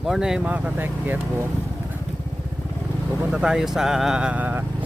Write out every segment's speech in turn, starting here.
Morning mga ka-tech po. Pupunta tayo sa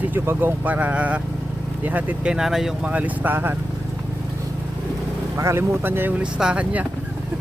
Sitio Bagong para ihatid kay nanay yung mga listahan. Nakalimutan niya yung listahan niya.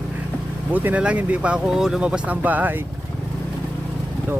Buti na lang hindi pa ako lumabas ng bahay. So,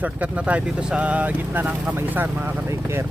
shortcut na tayo dito sa gitna ng Kamaisan mga ka-taker.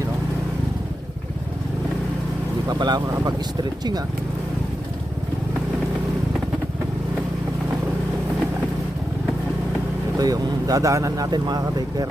You know. Hindi pa pala ako nakapag-stretching ah. Ito yung dadaanan natin mga ka-taker.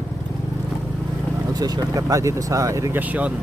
Magsushortcut tayo dito sa irigasyon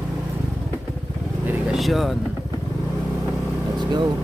irigasyon let's go.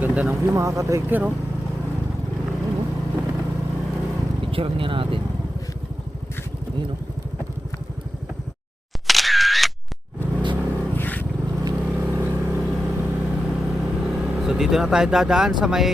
Ganda ng view mga ka-taker oh. Oh. picture nga natin. Ayun oh. So dito na tayo dadaan sa may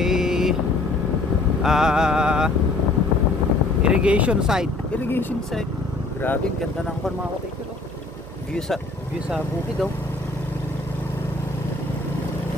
ah irrigation site. Irrigation site. Grabe, ang ganda ng kon mga kapatid. Oh. View sa view sa bukid oh.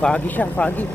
Foggy siya, foggy.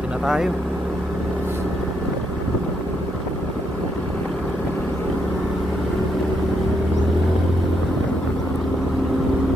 Dito na tayo.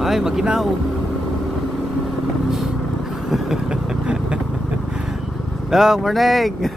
Ay, maginaw. Oh, morning!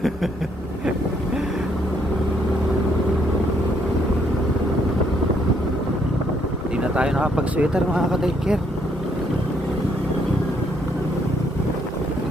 Hindi na tayo nakapag-sweater mga ka-taker.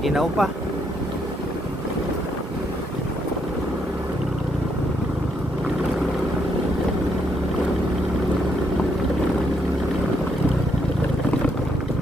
Ginaw pa.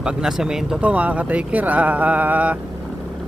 Pag nasemento to mga ka-taker, ah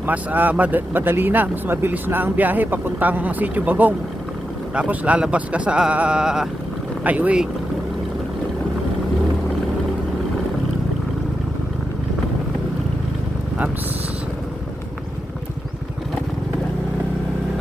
mas ah, mad- madali na, mas mabilis na ang biyahe papuntang Sitio Bagong. Tapos lalabas ka sa ah, highway. Ams.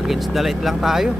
Against the light lang tayo.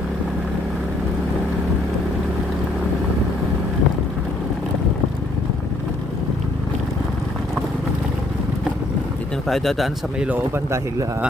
Tayo dadaan sa may looban dahil ah,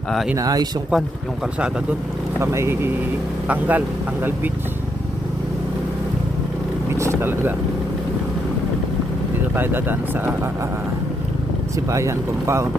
ah, inaayos yung kwan, yung kalsada doon sa may tanggal, tanggal beach. Beach talaga. Dito tayo dadaan sa ah, ah, Sibayan compound.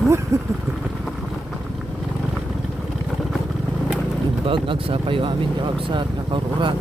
Imbag nagsapayo amin kakabsat nakarurat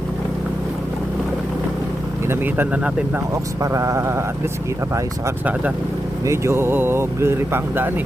ginamitan na natin ng ox para at least kita tayo sa kalsada. Medyo blurry pa ang daan eh.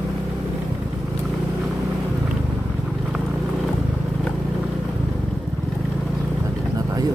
Na tayo.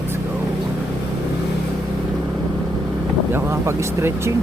Let's go. Hindi ako nakapag stretching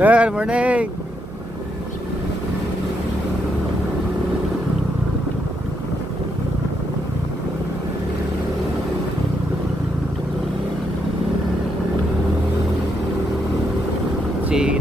Good morning!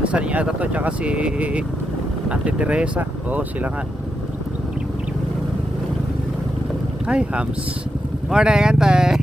Si Nasan yata to tsaka si Ate Teresa. Oo sila nga. Hi hams. Morning ante.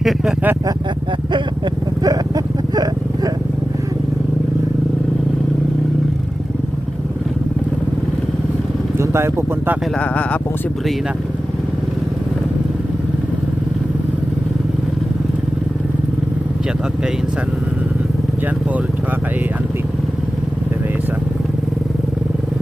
Doon tayo pupunta kila Apong Sibrina. Shout out kay Insan John Paul tsaka kay Auntie Teresa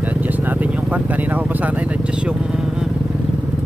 adjust natin yung pan kanina ko pa sana in-adjust yung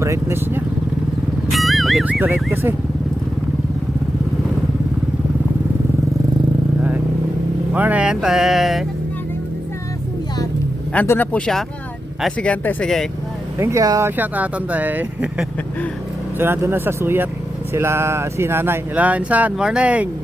brightness niya. Against the light kasi. Ay. morning ante. Ando na po siya? Ay sige ante sige. Thank you. Shout out ante. So nandun na sa suyat. Sila si nanay. Hello insan. Morning.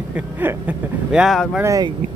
Yeah morning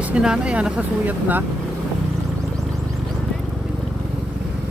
bilis ni nanay ah, nasa suyat na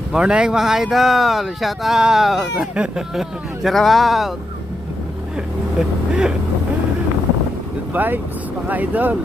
Morning mga idol! Shout out! Shout out! Good vibes, mga idol.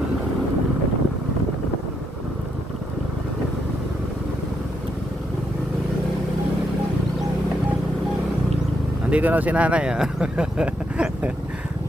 Nandito na si nanay ah.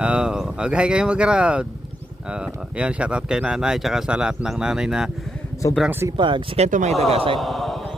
Oh, okay kayo mag-crowd. Oo. Yan, shout out kay nanay tsaka sa lahat ng nanay na sobrang sipag. Si Kento may dagasay.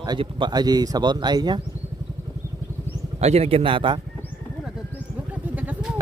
Aji pa aji sabon ay niya. Aji nagyan nata. Mo.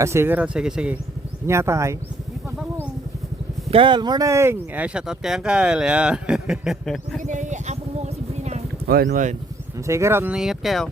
Ah, sige, sige, sige. Nyata ay. Kyle, morning! Eh, shout out kay. Kung gini apong mo si Brina. Wan, wan. Sige, Rod. Ingat kayo.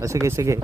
Ah, sige, sige.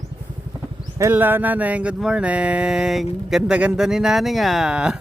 Hello, Naneng. Good morning. Ganda-ganda ni Naneng ah.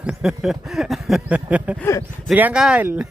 sige, Uncle.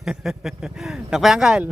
Nakpay, Uncle.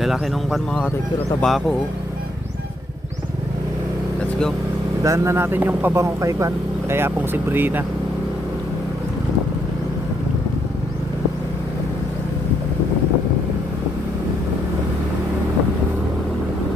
Lalaki nung kan mga katikiro. Tabako, oh. Let's go. Daan na natin yung pabango kay Kwan. Kaya pong si Brina.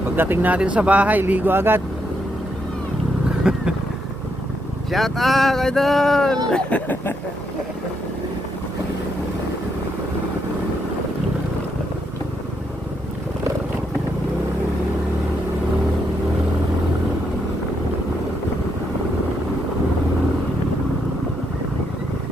Pagdating natin sa bahay, ligo agad. Shout out, idol!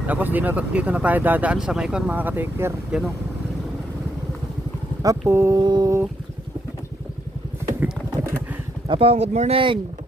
Tapos dito, dito na tayo dadaan sa Maicon mga ka-taker. Yan o. Apo! Apong, good morning!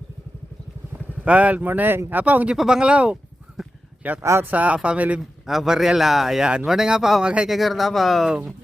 Good morning! Apong, di pa banglaw! Shout out sa family uh, Barriela. Ayan. Morning Apong, mag-hi kay Gert Apong.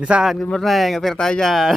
Nisan, good morning. Apir tayo dyan.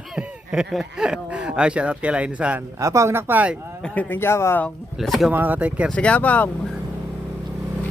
Ay, shout out kay Nisan. Apong, nakpay. Thank you Apong. Let's go mga ka-take care. Sige Apong.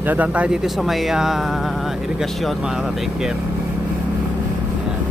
Dadaan tayo dito sa may ah, irigasyon mga ka-take care. Ayan.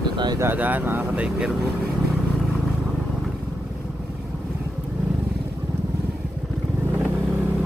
Dito tayo dadaan mga ka-take care po.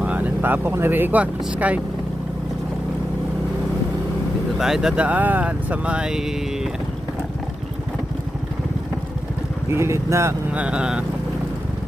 Maanong tapok ni Rico ah, Sky. Dito tayo dadaan sa may gilid ng ah,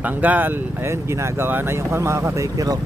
tanggal. Ayun, ginagawa na yung mga katekero.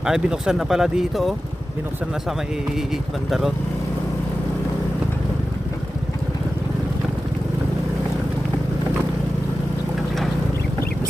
Ay, binuksan na pala dito oh. Binuksan na sa may bandaro.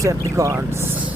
Decepticons.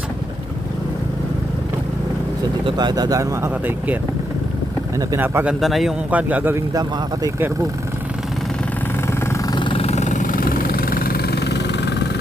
So dito tayo dadaan mga ka-taker. Ay na pinapaganda na yung kan gagawing dam mga ka-taker po.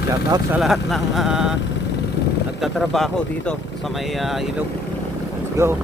Shout out sa lahat ng ah, nagtatrabaho dito sa may ah, ilog. Let's go.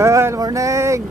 Good morning!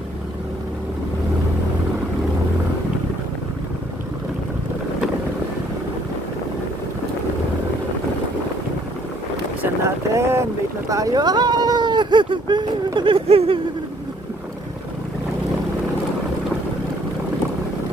Isan natin, late na tayo.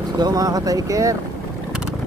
Let's go mga ka-taker.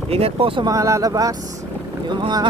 Ingat po sa mga lalabas. Yung mga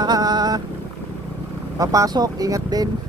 papasok, ingat din.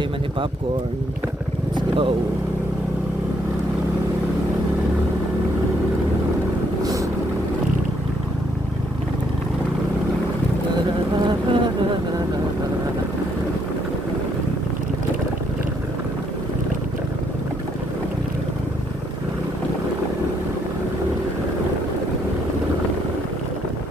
Okay man ni popcorn. Let's go.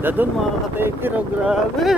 Ganda dun mga ka-taker, oh, grabe.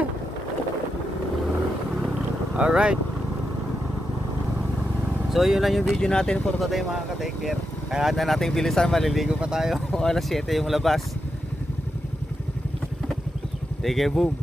Alright. So yun lang yung video natin for today mga ka-taker. Kaya na natin bilisan, maliligo pa tayo. Alas 7 yung labas. Take care, boom.